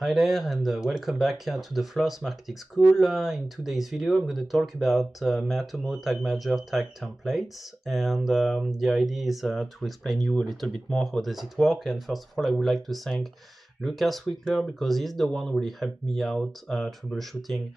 Hi there and uh, welcome back uh, to the Floss Marketing School. Uh, in today's video I'm going to talk about uh, Matomo Tag Manager tag templates and um, the idea is uh, to explain you a little bit more how does it work and first of all I would like to thank Lucas Wickler because he's the one who really helped me out uh, troubleshooting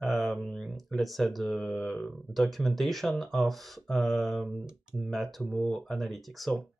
um, let's say the documentation of um, Matomo Analytics. So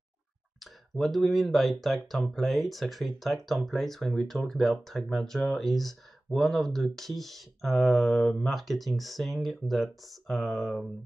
what do we mean by tag templates? Actually, tag templates, when we talk about tag manager, is one of the key uh, marketing thing that um,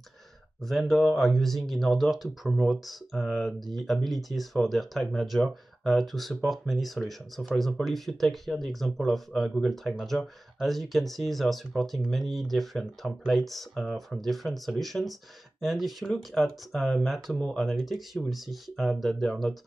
vendor are using in order to promote uh, the abilities for their tag manager uh, to support many solutions. So for example, if you take here the example of uh, Google Tag Manager, as you can see, they are supporting many different templates uh, from different solutions. And if you look at uh, Matomo Analytics, you will see uh, that they are not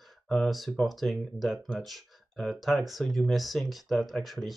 supporting that much tags. So you may think that actually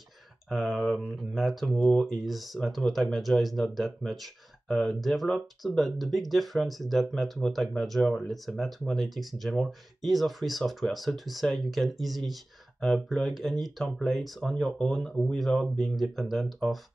um, Matomo is Matomo Tag Manager is not that much uh, developed, but the big difference is that Matomo Tag Manager, let's say Matomo Analytics in general, is a free software. So to say, you can easily uh, plug any templates on your own without being dependent of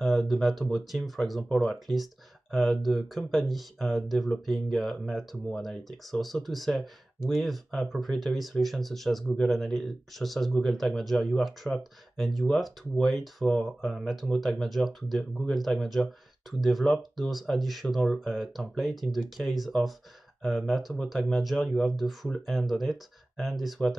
uh, the Matomo team, for example, or at least uh, the company uh, developing uh, Matomo Analytics. So, so to say, with proprietary solutions such as Google Analytics, such as Google Tag Manager, you are trapped and you have to wait for Matomo Tag Manager to Google Tag Manager to develop those additional uh, template. In the case of uh, Matomo Tag Manager, you have the full end on it, and this is what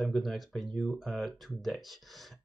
I'm going to explain you uh, today.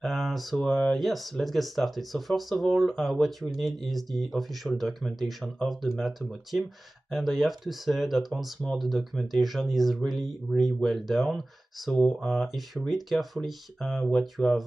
Uh, so uh, yes, let's get started. So first of all, uh, what you will need is the official documentation of the Matomo team, and I have to say that once more the documentation is really, really well done. So uh, if you read carefully what you have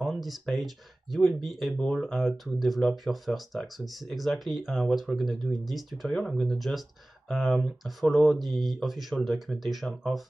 on this page, you will be able to develop your first tag. So this is exactly what we're going to do in this tutorial. I'm going to just um, follow the official documentation of uh,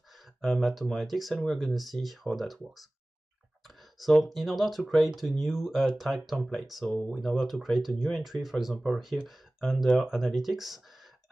mathematics and we're going to see how that works. So in order to create a new uh, tag template, so in order to create a new entry, for example, here under analytics,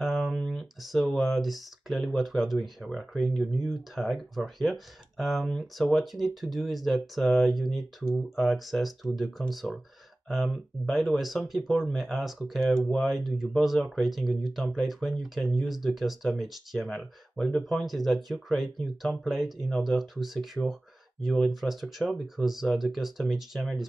um, so uh, this is clearly what we are doing here. We are creating a new tag over here. Um, so what you need to do is that uh, you need to access to the console. Um, by the way, some people may ask, okay, why do you bother creating a new template when you can use the custom HTML? Well, the point is that you create new template in order to secure your infrastructure because uh, the custom HTML is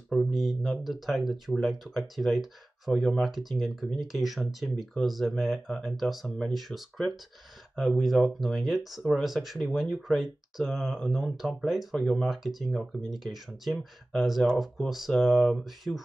probably not the tag that you would like to activate for your marketing and communication team because they may uh, enter some malicious script uh, without knowing it. Whereas actually when you create uh, a known template for your marketing or communication team, uh, there are of course a few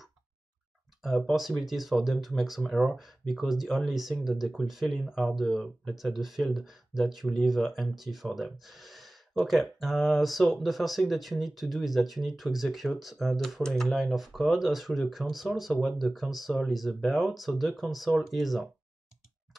uh, possibilities for them to make some error because the only thing that they could fill in are the let's say the field that you leave uh, empty for them. Okay uh, so the first thing that you need to do is that you need to execute uh, the following line of code uh, through the console. So what the console is about. So the console is uh,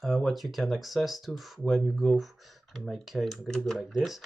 what you can access to when you go in my case i'm going to go like this.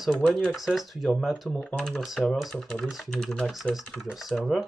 So when you access to your matomo on your server so for this you need an access to your server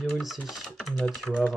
you will see that you have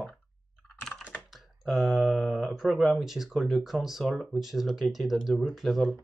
uh, a program which is called the console, which is located at the root level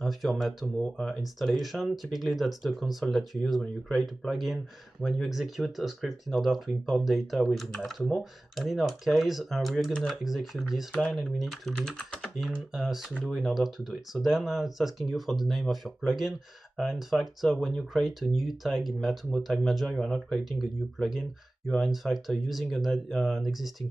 of your Matomo uh, installation. Typically, that's the console that you use when you create a plugin, when you execute a script in order to import data within Matomo. And in our case, uh, we're going to execute this line and we need to be in uh, sudo in order to do it. So then uh, it's asking you for the name of your plugin. Uh, in fact, uh, when you create a new tag in Matomo Tag Manager, you are not creating a new plugin. You are in fact using an, an existing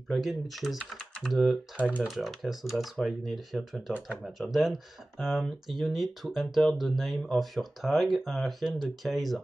plugin, which is the tag manager okay? So that's why you need here to enter tag manager then um, you need to enter the name of your tag. Uh, here in the case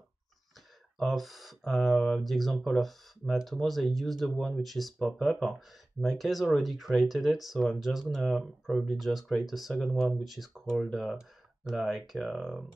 of uh, the example of Matomo they use the one which is pop-up in my case I already created it so I'm just gonna probably just create a second one which is called uh, like um,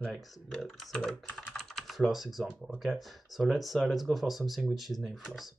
like let's say like floss example okay? So let's uh, let's go for something which is named floss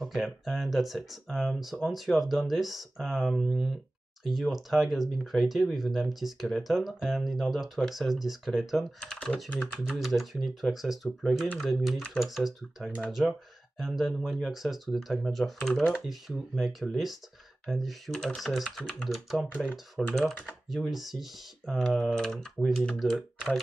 Okay, and that's it. Um, so once you have done this, um, your tag has been created with an empty skeleton. And in order to access this skeleton, what you need to do is that you need to access to plugin, then you need to access to tag manager. And then when you access to the tag manager folder, if you make a list, and if you access to the template folder, you will see uh, within the tag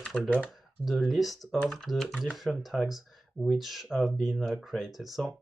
folder the list of the different tags which have been uh, created. So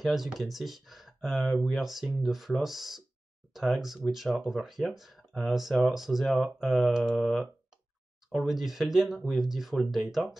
here, as you can see, uh, we are seeing the floss tags which are over here. Uh, so, so they are uh, already filled in with default data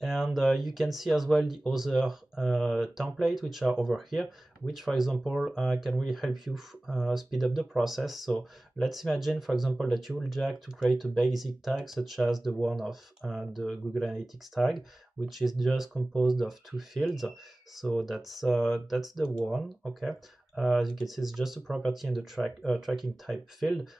and uh, you can see as well the other uh, template which are over here which for example uh, can really help you uh, speed up the process. So let's imagine for example that you would like to create a basic tag such as the one of uh, the google analytics tag which is just composed of two fields. So that's uh, that's the one okay? As you can see, it's just a property in the track tracking type field.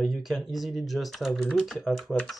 you can easily just have a look at what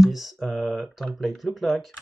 this template look like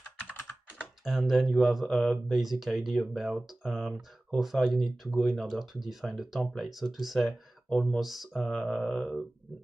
and then you have a basic idea about um, how far you need to go in order to define the template. So to say almost uh,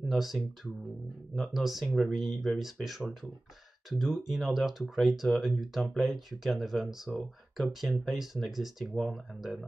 nothing to not nothing very very special to to do in order to create a, a, new template. You can even so copy and paste an existing one, and then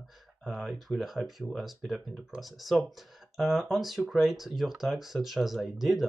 uh, it will help you uh, speed up in the process. So uh, once you create your tags, such as I did,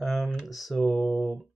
um, so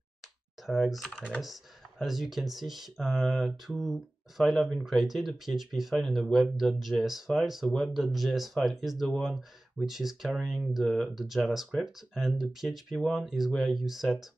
tags ls as you can see, uh, two files have been created, a PHP file and a web.js file. So web.js file is the one which is carrying the, the JavaScript, and the PHP one is where you set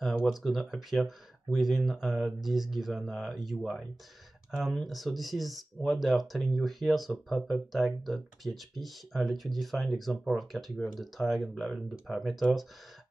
uh, what's going to appear within uh, this given UI. Uh, um, so this is what they are telling you here. So pop-up tag.php, I'll let you define the example of category of the tag and blah, blah, the parameters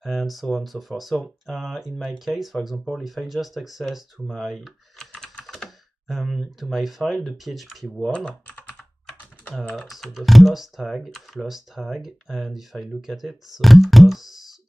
and so on and so forth. So uh, in my case, for example, if I just access to my um, to my file, the PHP one, uh, so the floss tag, floss tag, and if I look at it, so floss,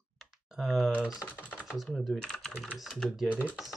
uh, so just gonna do it like this, so get it,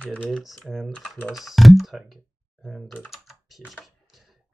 get it, and floss tag, and the PHP.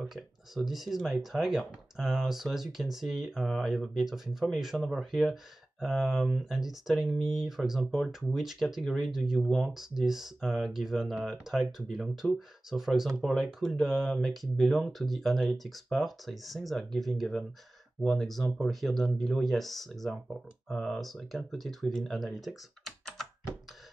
Okay, so this is my tag. Uh, so as you can see, uh, I have a bit of information over here um, and it's telling me, for example, to which category do you want this uh, given uh, tag to belong to. So for example, I could uh, make it belong to the analytics part. These things are giving even one example here down below. Yes, example. Uh, so I can put it within analytics.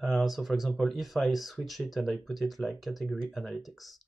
Uh, so for example, if I switch it and I put it like category analytics,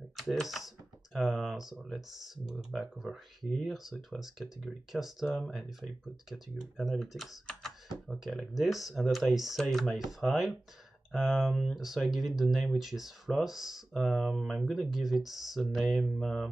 like this, uh, so let's move back over here. So it was category custom, and if I put category analytics, okay, like this, and that I save my file. Um, so I give it the name which is floss. Um, I'm gonna give it the name. Uh,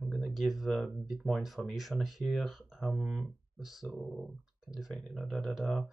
I'm gonna give a bit more information here. Um, so can define it. Da da da.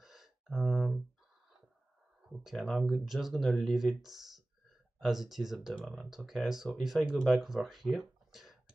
Um, okay, now I'm just gonna leave it as it is at the moment. Okay, so if I go back over here,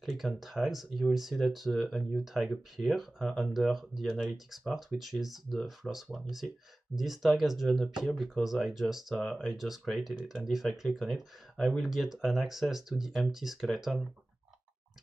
click on tags, you will see that uh, a new tag appear uh, under the analytics part, which is the floss one. You see, this tag has just appeared because I just uh, I just created it, and if I click on it, I will get an access to the empty skeleton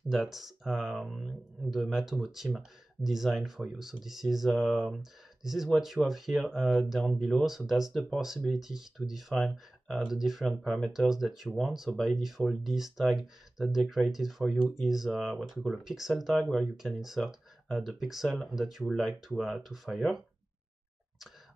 that um, the Matomo team designed for you. So this is um, this is what you have here uh, down below. So that's the possibility to define uh, the different parameters that you want. So by default, this tag that they created for you is uh, what we call a pixel tag, where you can insert uh, the pixel that you would like to, uh, to fire.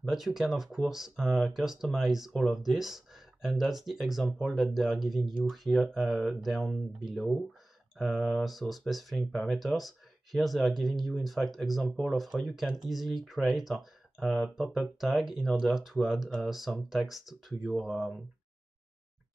But you can, of course, uh, customize all of this. And that's the example that they are giving you here uh, down below. so specifying parameters. Here they are giving you, in fact, example of how you can easily create a pop-up tag in order to add uh, some text to your um,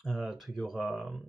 uh, to your um,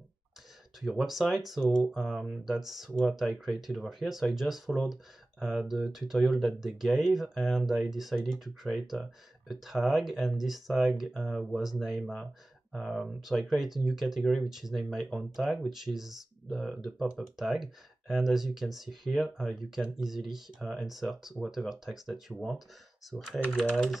to your website. So um, that's what I created over here. So I just followed uh, the tutorial that they gave and I decided to create a, a tag and this tag uh, was named uh, um, so I create a new category which is named my own tag which is the, the pop-up tag and as you can see here uh, you can easily uh, insert whatever text that you want. So hey guys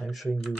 i'm showing you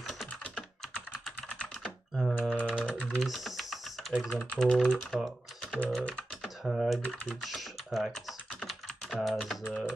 uh, this example of tag which acts as a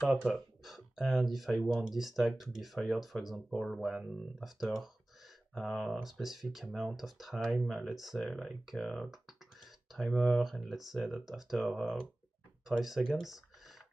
pop-up. And if i want this tag to be fired for example when after a specific amount of time let's say like uh, timer and let's say that after uh, five seconds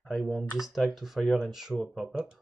I want this tag to fire and show a pop-up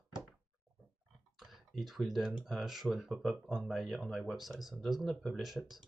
it will then uh, show and pop up on my on my website. So I'm just gonna publish it.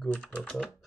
Go pop up.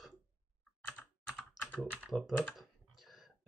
Go pop up.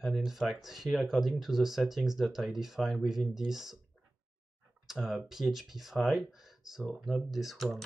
And in fact, here, according to the settings that I define within this uh, PHP file, so not this one,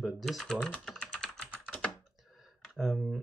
but this one, um,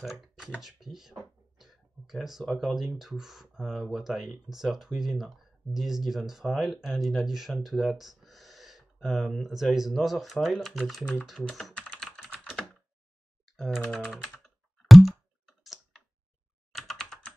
tag PHP. Okay, so according to uh, what I insert within this given file, and in addition to that, um, there is another file that you need to uh,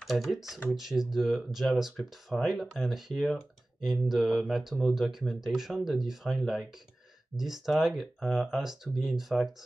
edit, which is the JavaScript file. And here in the Matomo documentation, they define like this tag uh, has to be in fact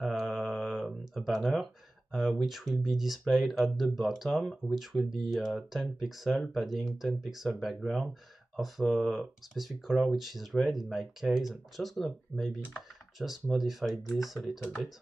uh, a banner, uh, which will be displayed at the bottom, which will be uh, 10 pixel padding, 10 pixel background of a specific color, which is red in my case. I'm just gonna maybe just modify this a little bit.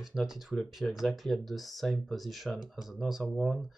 If not, it will appear exactly at the same position as another one.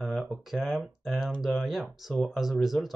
Uh, okay, and uh, yeah, so as a result,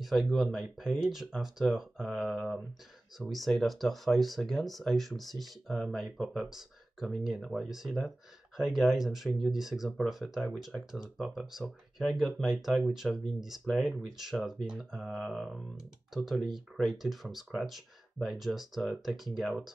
if I go on my page after, um, so we said after five seconds, I should see uh, my pop-ups coming in. Well, you see that? Hi guys, I'm showing you this example of a tag which acts as a pop-up. So here I got my tag which have been displayed, which has been um, totally created from scratch by just uh, taking out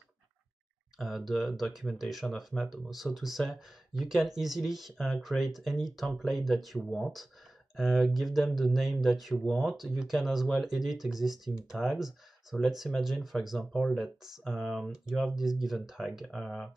uh, the documentation of Matomo. So to say, you can easily uh, create any template that you want, uh, give them the name that you want. You can as well edit existing tags. So let's imagine, for example, that um, you have this given tag uh,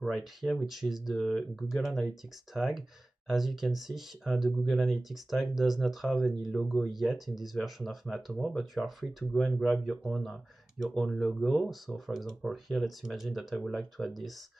right here, which is the Google Analytics tag. As you can see, uh, the Google Analytics tag does not have any logo yet in this version of Matomo, but you are free to go and grab your own your own logo. So for example, here, let's imagine that I would like to add this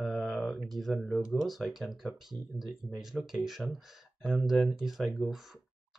uh, given logo. So I can copy the image location. And then if I go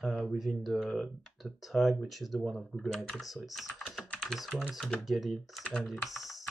uh, within the, the tag, which is the one of Google Analytics, so it's this one, so they get it, and it's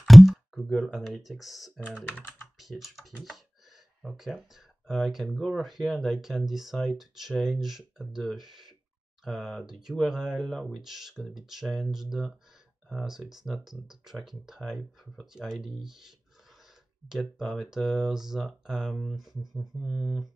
Google Analytics and in PHP. Okay, uh, I can go over here and I can decide to change the uh, the URL, which is going to be changed uh, so it's not the tracking type for the ID. Get parameters. Um,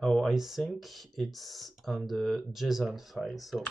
oh, I think it's on the JSON file. So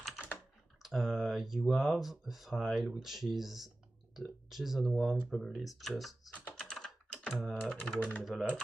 uh, you have a file which is the JSON one, probably is just uh, one level up.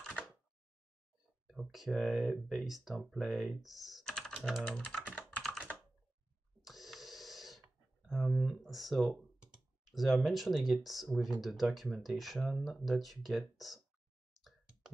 Okay, base templates. Um, um, so they are mentioning it within the documentation that you get.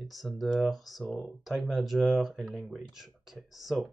It's under so tag manager and language. Okay, so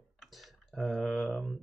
um,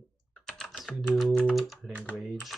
sudo language,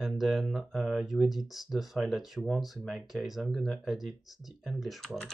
and then uh, you edit the file that you want. So in my case, I'm gonna edit the English one.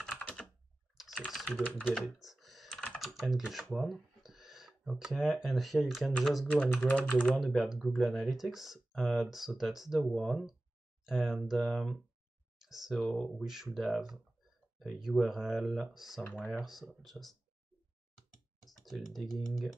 So sudo edit the English one. Okay, and here you can just go and grab the one about Google Analytics. Uh, so that's the one. And um, so we should have a URL somewhere. So just still digging.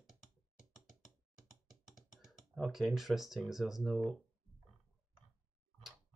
Okay, interesting. There's no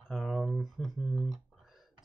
um,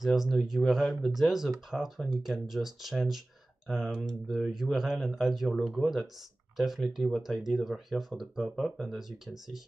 there's no URL, but there's a part when you can just change um, the URL and add your logo. That's definitely what I did over here for the pop-up and as you can see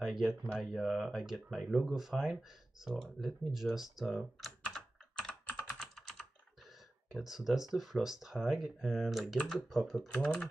I get my uh, I get my logo file so let me just uh, get so that's the floss tag and I get the pop-up one.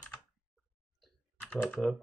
Pop-up.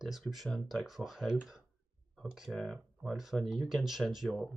Description tag for help. Okay well funny. You can change your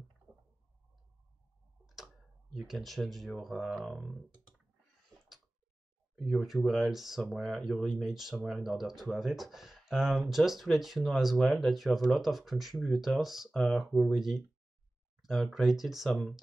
you can change your um, your URL somewhere, your image somewhere in order to have it. Um, just to let you know as well that you have a lot of contributors uh, who already uh, created some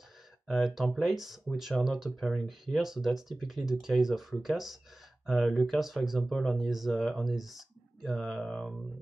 uh, templates which are not appearing here. So that's typically the case of Lucas. Uh, Lucas, for example, on his uh, on his um,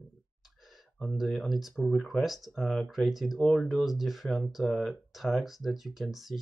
on the on its pull request, uh, created all those different tags that you can see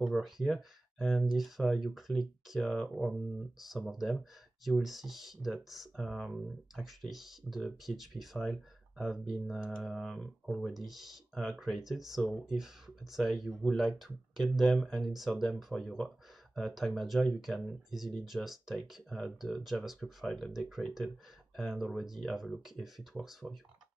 over here and if you click on some of them you will see that um, actually the PHP file have been um, already uh, created. So if let's say you would like to get them and insert them for your uh, tag manager, you can easily just take uh, the JavaScript file that they created and already have a look if it works for you.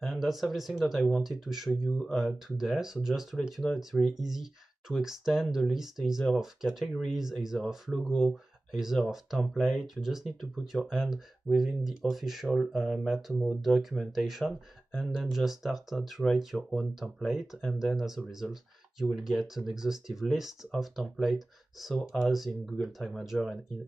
And that's everything that I wanted to show you uh, today. So just to let you know, it's really easy to extend the list either of categories, either of logo, either of template. You just need to put your hand within the official uh, Matomo documentation and then just start to write your own template. And then as a result, you will get an exhaustive list of template, so as in Google Tag Manager and in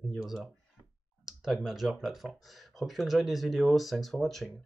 any other Tag Manager platform. Hope you enjoyed this video. Thanks for watching.